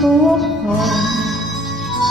ทุกหน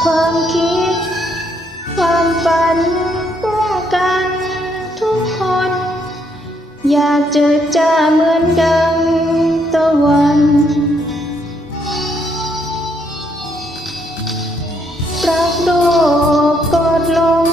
ความคิด ความฝันป้องกันทุกคน อยากเจอจ้าเหมือนดังตะวัน รักโลกกอดลง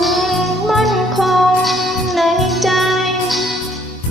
มั่นคงในใจ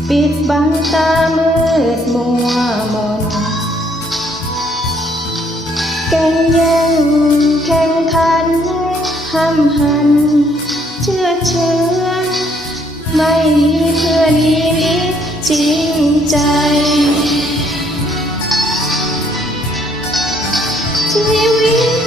ปิดบังตามืดมัว แก่งแย่งแข่งขันห้ำหัน เชื่อเชื่อไม่มีเพื่อนมีมิตรจริงใจชีวิต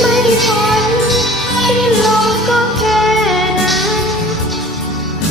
ไม่พ้นที่ลงก็แค่นั้น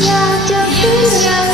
อยากจะเป็นอ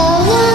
Hello.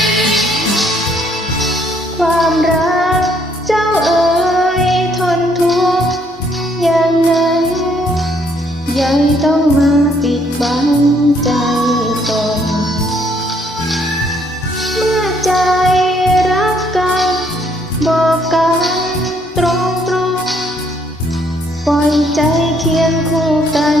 อยใจเคียงคู่กัน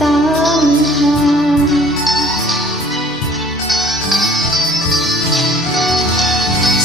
ตามทาง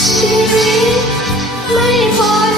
ชีวิตไม่พอ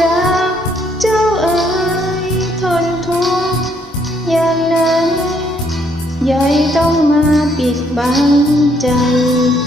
รักเจ้าเอ๋ยทนทุกข์อย่างนั้นใหญ่ต้องมาปิดบังใจ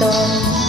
ตน